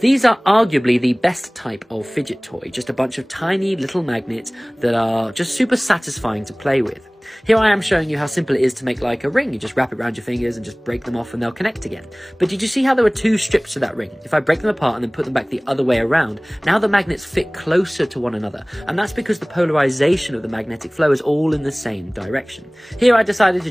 These are arguably the best type of fidget toy, just a bunch of tiny little magnets that are just super satisfying to play with. Here I am showing you how simple it is to make like a ring. You just wrap it around your fingers and just break them off and they'll connect again. But did you see how there were two strips to that ring? If I break them apart and then put them back the other way around, now the magnets fit closer to one another. And that's because the polarization of the magnetic flow is all in the same direction. Here I decided to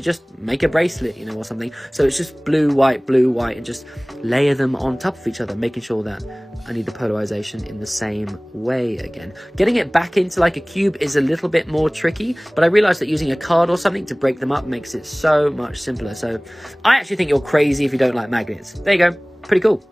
just make a bracelet, you know, or something. So it's just blue, white, blue, white, and just layer them on top of each other, making sure that I need the polarization in the same way again. Getting it back into like a cube is a little bit more tricky, but I realized that using a card or something to break them up makes it so much simpler. So I actually think you're crazy if you don't like magnets. There you go. Pretty cool.